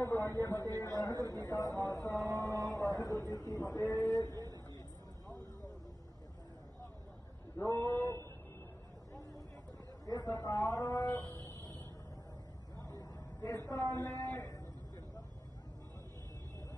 ਨਾਮ ਬੁਲਾਈਏ ਫਤਿਹ ਵਾਹਿਗੁਰੂ ਜੀ ਕਾ ਖਾਲਸਾ ਵਾਹਿਗੁਰੂ ਜੀ ਕੀ ਫਤਿਹ ਜੋ ਇਹ ਸਰਕਾਰ ਇਸ ਤਰ੍ਹਾਂ ਨੇ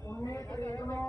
19 ਤਰੀਕ ਨੂੰ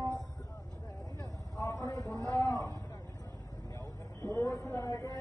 ਆਪਣੇ ਗੁੰਡਾ ਫੋਰਸ ਲੈ ਕੇ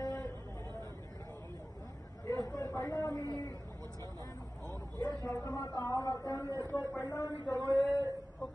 ਇਸ ਤੋਂ ਪਹਿਲਾਂ ਵੀ ਇਹ ਸ਼ਬਦ ਮੈਂ ਤਾਂ ਵਰਤਿਆ ਵੀ ਇਸ ਤੋਂ ਪਹਿਲਾਂ ਵੀ ਜਦੋਂ ਇਹ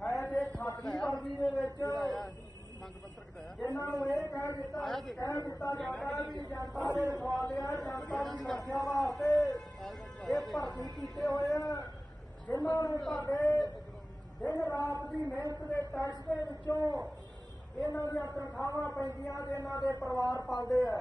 ਹੈ ਜੇ ਖਾਤੀ ਵਰਦੀ ਦੇ ਵਿੱਚ ਇਹਨਾਂ ਨੂੰ ਇਹ ਕਹਿ ਦਿੱਤਾ ਕਹਿ ਦਿੱਤਾ ਜਾਂਦਾ ਵੀ ਜਨਤਾ ਦੇ ਸਵਾਲਿਆ ਜਨਤਾ ਦੀ ਰੱਖਿਆ ਵਾਸਤੇ ਇਹ ਭਰਤੀ ਕੀਤੇ ਹੋਏ ਆ। ਜਿਨ੍ਹਾਂ ਨੂੰ ਤੁਹਾਡੇ ਦਿਨ ਰਾਤ ਦੀ ਮਿਹਨਤ ਦੇ ਟੈਕਸ ਦੇ ਵਿੱਚੋਂ ਇਹਨਾਂ ਦੀਆਂ ਤਨਖਾਹਾਂ ਪੈਂਦੀਆਂ ਤੇ ਇਹਨਾਂ ਦੇ ਪਰਿਵਾਰ ਪਾਲਦੇ ਆ।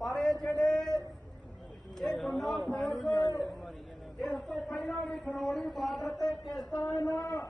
ਪਰ ਇਹ ਜਿਹੜੇ ਇਹ ਗੁੰਡਾ ਫੋਰਸ ਇਸ ਤੋਂ ਪਹਿਲਾਂ ਵੀ ਖਨੌਰੀ ਬਾਰਡਰ ਤੇ ਕਿਸ਼ਤਾਂ ਇਹਨਾਂ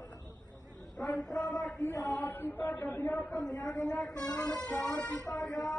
ਟਰੈਕਟਰਾਂ ਦਾ ਕੀ ਹਾਲ ਕੀਤਾ, ਗੱਡੀਆਂ ਭੰਨੀਆਂ ਗਈਆਂ, ਕਿੰਨਾ ਨੁਕਸਾਨ ਕੀਤਾ ਗਿਆ।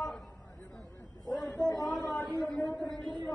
ਉਸ ਤੋਂ ਬਾਅਦ ਆ ਗਈ ਅੰਨੇ ਤਰੀਕ ਦੀ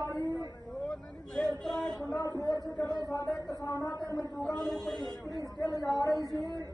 ਇਸ ਤਰ੍ਹਾਂ ਇਹ ਗੁੰਡਾ ਫੋਰਸ ਜਦੋਂ ਸਾਡੇ ਕਿਸਾਨਾਂ ਤੇ ਮਜ਼ਦੂਰਾਂ ਨੂੰ ਘੜੀਸ ਘੜੀਸ ਕੇ ਲਿਜਾ ਰਹੀ ਸੀ,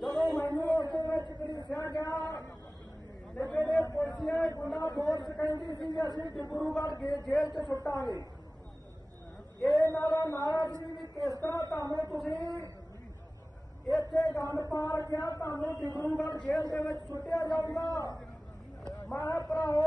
ਜਦੋਂ ਮੈਨੂੰ ਉਸ ਦੇ ਵਿੱਚ ਘੜੀਸਿਆ ਗਿਆ ਲੇਕਿਨ ਇਹ ਪੁਲਿਸੀਆਂ ਗੁੰਡਾ ਫੋਰਸ ਕਹਿੰਦੀ ਸੀ ਕਿ ਅਸੀਂ ਡਿਬਰੂਗੜ੍ਹ ਜੇਲ੍ਹ 'ਚ ਸੁੱਟਾਂਗੇ। ਇਹ ਇਹਨਾਂ ਦਾ ਨਾਰਾ ਸੀ ਵੀ ਕਿਸ ਤਰ੍ਹਾਂ ਤੁਹਾਨੂੰ ਤੁਸੀਂ ਇੱਥੇ ਗੰਦ ਪਾ ਰੱਖਿਆ, ਤੁਹਾਨੂੰ ਡਿਬਰੂਗੜ੍ਹ ਜੇਲ੍ਹ ਦੇ ਵਿੱਚ ਸੁੱਟਿਆ ਜਾਊਗਾ। ਮੈਂ ਭਰਾਓ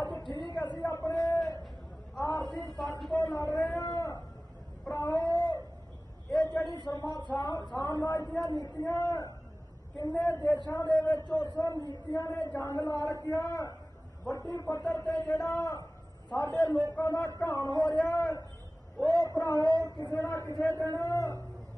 ਅੱਜ ਠੀਕ ਅਸੀਂ ਆਪਣੇ ਆਰਸੀ ਪੱਖ ਤੋਂ ਲੜ ਰਹੇ ਹਾਂ ਭਰਾਓ ਇਹ ਜਿਹੜੀ ਸਮਾ- ਸਾਮਰਾਜ ਦੀਆਂ ਨੀਤੀਆਂ ਕਿੰਨੇ ਦੇਸ਼ਾਂ ਦੇ ਵਿੱਚ ਉਸ ਨੀਤੀਆਂ ਨੇ ਜੰਗ ਲਾ ਰੱਖਿਆ ਵੱਡੀ ਪੱਧਰ ਤੇ ਜਿਹੜਾ ਸਾਡੇ ਲੋਕਾਂ ਦਾ ਘਾਣ ਹੋ ਰਿਹਾ, ਉਹ ਭਰਾਓ ਕਿਸੇ ਨਾ ਕਿਸੇ ਦਿਨ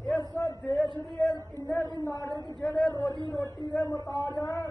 ਇਸ ਦੇਸ਼ ਦੀ, ਇਹ ਕਿੰਨੇ ਵੀ ਨਾਗਰਿਕ ਜਿਹੜੇ ਰੋਜੀ ਰੋਟੀ ਦੇ ਮਤਾਜ ਹੈ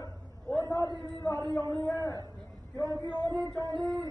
ਉਹਨਾਂ ਦੀ ਵੀ ਵਾਰੀ ਆਉਣੀ ਹੈ। ਕਿਉਂਕਿ ਉਹ ਨਹੀਂ ਚਾਹੁੰਦੀ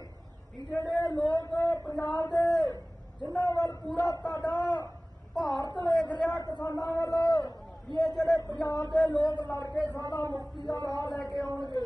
ਕਿ ਜਿਹੜੇ ਲੋਕ ਪੰਜਾਬ ਦੇ, ਜਿਨ੍ਹਾਂ ਵੱਲ ਪੂਰਾ ਤੁਹਾਡਾ ਭਾਰਤ ਵੇਖ ਰਿਹਾ ਕਿਸਾਨਾਂ ਵੱਲ ਵੀ ਇਹ ਜਿਹੜੇ ਪੰਜਾਬ ਦੇ ਲੋਕ ਲੜ ਕੇ ਸਾਡਾ ਮੁਕਤੀ ਦਾ ਰਾਹ ਲੈ ਕੇ ਆਉਣਗੇ,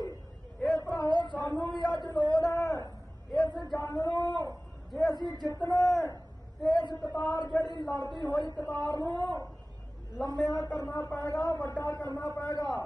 ਇਹ ਭਰਾਓ ਸਾਨੂੰ ਵੀ ਅੱਜ ਲੋੜ ਹੈ। ਇਸ ਜੰਗ ਨੂੰ ਜੇ ਅਸੀਂ ਜਿੱਤਣਾ ਤੇ ਇਸ ਕਤਾਰ ਜਿਹੜੀ ਲੜਦੀ ਹੋਈ ਕਤਾਰ ਨੂੰ ਲੰਮਿਆ ਕਰਨਾ ਪਏਗਾ, ਵੱਡਾ ਕਰਨਾ ਪਏਗਾ।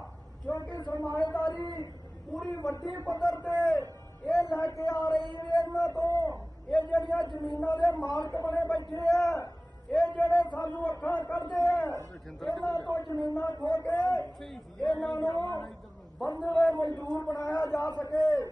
ਕਿਉਂਕਿ ਸਰਮਾਏਦਾਰੀ ਪੂਰੀ ਵੱਡੀ ਪੱਧਰ ਤੇ ਇਹ ਲੈ ਕੇ ਆ ਰਹੀ ਹੈ ਇਹਨਾਂ ਤੋਂ। ਇਹ ਜਿਹੜੀਆਂ ਜ਼ਮੀਨਾਂ ਦੇ ਮਾਲਕ ਬਣੇ ਬੈਠੇ ਆ, ਇਹ ਜਿਹੜੇ ਸਾਨੂੰ ਅੱਖਾਂ ਕੱਢਦੇ ਤੋਂ ਜ਼ਮੀਨਾਂ ਕੇ ਇਹਨਾਂ ਨੂੰ ਬੰਦਵੇ ਮਜ਼ਦੂਰ ਬਣਾਇਆ ਜਾ ਸਕੇ।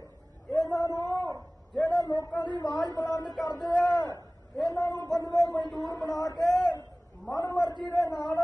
ਇਹਨਾਂ ਨੂੰ ਜਿਹੜੇ ਲੋਕਾਂ ਦੀ ਆਵਾਜ਼ ਬੁਲੰਦ ਕਰਦੇ ਆ, ਇਹਨਾਂ ਨੂੰ ਬੰਦਵੇ ਮਜ਼ਦੂਰ ਬਣਾ ਕੇ ਮਨਮਰਜ਼ੀ ਦੇ ਨਾਲ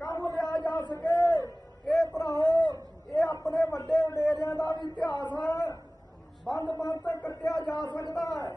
ਕੰਮ ਲਿਆ ਜਾ ਸਕੇ। ਇਹ ਭਰਾਓ, ਇਹ ਆਪਣੇ ਵੱਡੇ ਵਡੇਰਿਆਂ ਦਾ ਵੀ ਇਤਿਹਾਸ ਹੈ ਬੰਦ ਬੰਦ ਤੇ ਕੱਟਿਆ ਜਾ ਸਕਦਾ ਹੈ।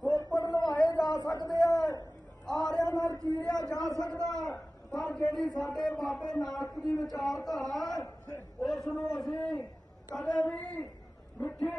ਖੋਪੜ ਲਵਾਏ ਜਾ ਸਕਦੇ ਆ। ਆਰਿਆਂ ਨਾਲ ਚੀਰਿਆ ਜਾ ਸਕਦਾ ਪਰ ਜਿਹੜੀ ਸਾਡੇ ਬਾਬੇ ਨਾਨਕ ਦੀ ਵਿਚਾਰਧਾਰਾ ਹੈ, ਉਸ ਨੂੰ ਅਸੀਂ ਕਦੇ ਵੀ ਮਿੱਠੀ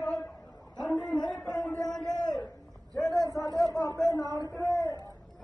ਠੰਡੀ ਨਹੀਂ ਪੈਣ ਦਿਆਂਗੇ। ਜਿਹੜੇ ਸਾਡੇ ਬਾਬੇ ਨਾਨਕ ਨੇ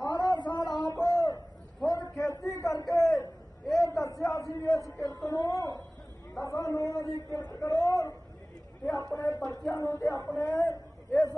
18 ਸਾਲ ਆਪ ਖੁਦ ਖੇਤੀ ਕਰਕੇ ਇਹ ਦੱਸਿਆ ਸੀ ਇਸ ਕਿਰਤ ਨੂੰ ਦਸਾਂ ਲੋਕਾਂ ਦੀ ਕਿਰਤ ਕਰੋ ਤੇ ਆਪਣੇ ਬੱਚਿਆਂ ਨੂੰ ਤੇ ਆਪਣੇ ਇਸ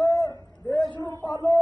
ਦੇਸ਼ ਨੂੰ ਪਾਲੋ।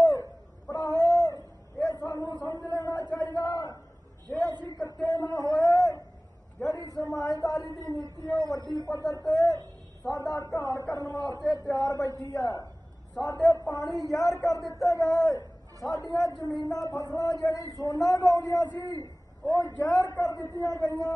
ਪੜਾਓ ਇਹ ਸਾਨੂੰ ਸਮਝ ਲੈਣਾ ਚਾਹੀਦਾ। ਜੇ ਅਸੀਂ ਇਕੱਠੇ ਨਾ ਹੋਏ, ਜਿਹੜੀ ਸਮਾਜਦਾਰੀ ਦੀ ਨੀਤੀ ਉਹ ਵੱਡੀ ਪੱਧਰ ਤੇ ਸਾਡਾ ਘਾਣ ਕਰਨ ਵਾਸਤੇ ਤਿਆਰ ਬੈਠੀ ਹੈ। ਸਾਡੇ ਪਾਣੀ ਜ਼ਹਿਰ ਕਰ ਦਿੱਤੇ ਗਏ। ਸਾਡੀਆਂ ਜ਼ਮੀਨਾਂ, ਫਸਲਾਂ ਜਿਹੜੀ ਸੋਨਾ ਗਾਉਂਦੀਆਂ ਸੀ, ਉਹ ਜ਼ਹਿਰ ਕਰ ਦਿੱਤੀਆਂ ਗਈਆਂ।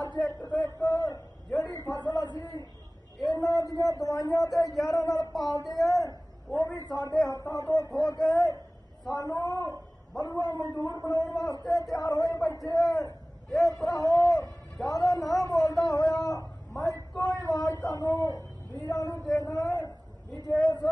ਅੱਜ ਇੱਕ ਤੇ ਇੱਕ ਜਿਹੜੀ ਫਸਲ ਅਸੀਂ ਇਹਨਾਂ ਦੀਆਂ ਦਵਾਈਆਂ ਤੇ ਜ਼ਹਿਰਾਂ ਨਾਲ ਪਾਲਦੇ ਆ, ਉਹ ਵੀ ਸਾਡੇ ਹੱਥਾਂ ਤੋਂ ਖੋ ਕੇ ਸਾਨੂੰ ਬਲੂਆ ਮਜ਼ਦੂਰ ਬਣਾਉਣ ਵਾਸਤੇ ਤਿਆਰ ਹੋਏ ਬੈਠੇ ਇਹ ਭਰਾਓ ਜ਼ਿਆਦਾ ਨਾ ਬੋਲਦਾ ਹੋਇਆ, ਮੈਂ ਇੱਕੋ ਹੀ ਆਵਾਜ਼ ਤੁਹਾਨੂੰ ਵੀਰਾਂ ਨੂੰ ਦੇਣਾ ਵੀ ਜੇ ਇਸ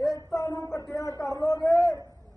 ਏਕਤਾ ਨੂੰ ਇਕੱਠਿਆਂ ਕਰ ਲੋਗੇ,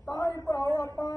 ਤਾਂ ਹੀ ਭਰਾਓ ਆਪਾਂ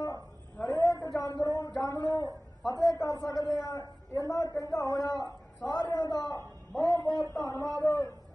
ਹਰੇਕ ਜੰਗ ਨੂੰ ਜੰਗ ਨੂੰ ਫਤਿਹ ਕਰ ਸਕਦੇ ਆ। ਇਹਨਾਂ ਕਹਿੰਦਾ ਹੋਇਆ, ਸਾਰਿਆਂ ਦਾ ਬਹੁਤ ਬਹੁਤ ਧੰਨਵਾਦ।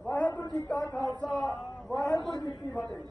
ਵਾਹਿਗੁਰੂ ਜੀ ਕਾ ਖਾਲਸਾ, ਵਾਹਿਗੁਰੂ ਜੀ ਕੀ ਫਤਿਹ।